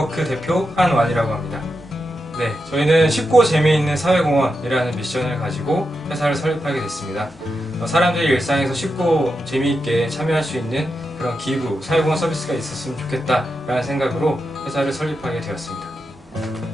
비거크 대표 한완이라고 합니다. 네, 저희는 쉽고 재미있는 사회공헌이라는 미션을 가지고 회사를 설립하게 됐습니다. 어, 사람들이 일상에서 쉽고 재미있게 참여할 수 있는 그런 기부, 사회공헌 서비스가 있었으면 좋겠다라는 생각으로 회사를 설립하게 되었습니다.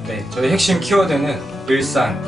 네, 저희 핵심 키워드는 일상,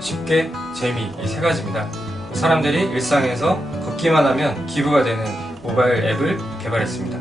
쉽게, 재미 이 세 가지입니다. 사람들이 일상에서 걷기만 하면 기부가 되는 모바일 앱을 개발했습니다.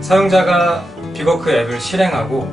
사용자가 비거크 앱을 실행하고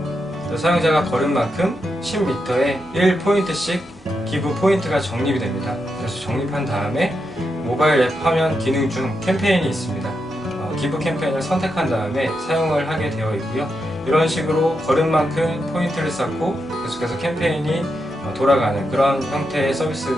또 사용자가 걸은 만큼 10m에 1포인트씩 기부 포인트가 적립이 됩니다. 그래서 적립한 다음에 모바일 앱 화면 기능 중 캠페인이 있습니다. 어, 기부 캠페인을 선택한 다음에 사용을 하게 되어 있고요. 이런 식으로 걸은 만큼 포인트를 쌓고 계속해서 캠페인이 어, 돌아가는 그런 형태의 서비스를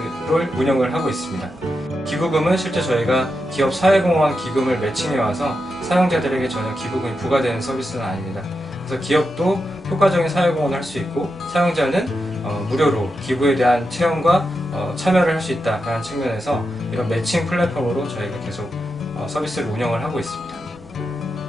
운영을 하고 있습니다. 기부금은 실제 저희가 기업 사회공헌 기금을 매칭해 와서 사용자들에게 전혀 기부금이 부과되는 서비스는 아닙니다. 그래서 기업도 효과적인 사회공헌을 할 수 있고 사용자는 어, 무료로 기부에 대한 체험과 어, 참여를 할 수 있다라는 측면에서 이런 매칭 플랫폼으로 저희가 계속 어, 서비스를 운영을 하고 있습니다.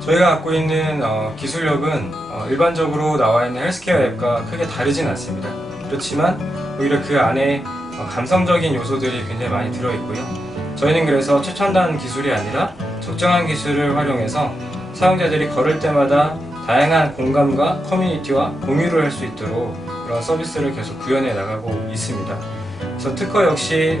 저희가 갖고 있는 어, 기술력은 어, 일반적으로 나와 있는 헬스케어 앱과 크게 다르진 않습니다. 그렇지만 오히려 그 안에 어, 감성적인 요소들이 굉장히 많이 들어있고요. 저희는 그래서 최첨단 기술이 아니라 적정한 기술을 활용해서 사용자들이 걸을 때마다 다양한 공감과 커뮤니티와 공유를 할 수 있도록 그런 서비스를 계속 구현해 나가고 있습니다. 그래서 특허 역시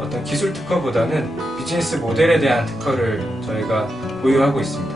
어떤 기술 특허보다는 비즈니스 모델에 대한 특허를 저희가 보유하고 있습니다.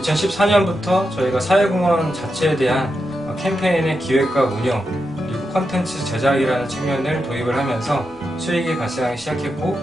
2014년부터 저희가 사회공헌 자체에 대한 캠페인의 기획과 운영 컨텐츠 제작이라는 측면을 도입을 하면서 수익이 발생하기 시작했고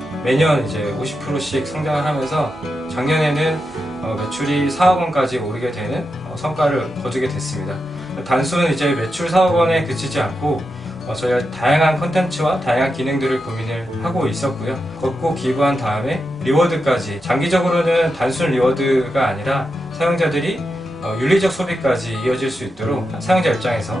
매년 이제 50%씩 성장을 하면서 작년에는 어, 매출이 4억 원까지 오르게 되는 어, 성과를 거두게 됐습니다. 단순 이제 매출 4억 원에 그치지 않고 어, 저희가 다양한 컨텐츠와 다양한 기능들을 고민을 하고 있었고요. 걷고 기부한 다음에 리워드까지 장기적으로는 단순 리워드가 아니라 사용자들이 어, 윤리적 소비까지 이어질 수 있도록 사용자 입장에서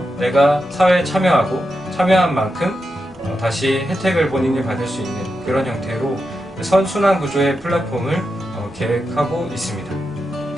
내가 사회에 참여하고 참여한 만큼 어, 다시 혜택을 본인이 받을 수 있는 그런 형태로 선순환 구조의 플랫폼을 어, 계획하고 있습니다.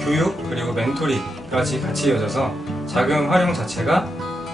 교육 그리고 멘토링까지 같이 이어져서 자금 활용 자체가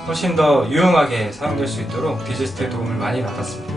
훨씬 더 유용하게 사용될 수 있도록 디지스트의 도움을 많이 받았습니다.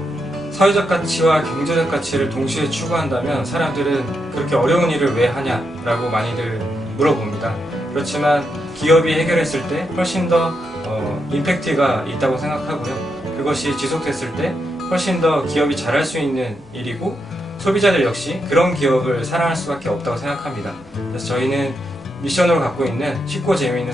사회적 가치와 경제적 가치를 동시에 추구한다면 사람들은 그렇게 어려운 일을 왜 하냐라고 많이들 물어봅니다. 그렇지만 기업이 해결했을 때 훨씬 더 어, 임팩트가 있다고 생각하고요. 그것이 지속됐을 때 훨씬 더 기업이 잘할 수 있는 일이고 소비자들 역시 그런 기업을 사랑할 수밖에 없다고 생각합니다. 그래서 저희는 미션으로 갖고 있는 쉽고 재미있는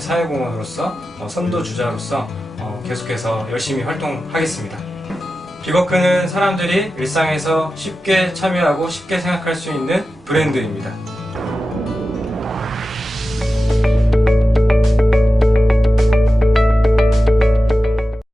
사회공헌으로서 어, 선도주자로서 어, 계속해서 열심히 활동하겠습니다. 비거크는 사람들이 일상에서 쉽게 참여하고 쉽게 생각할 수 있는 브랜드입니다.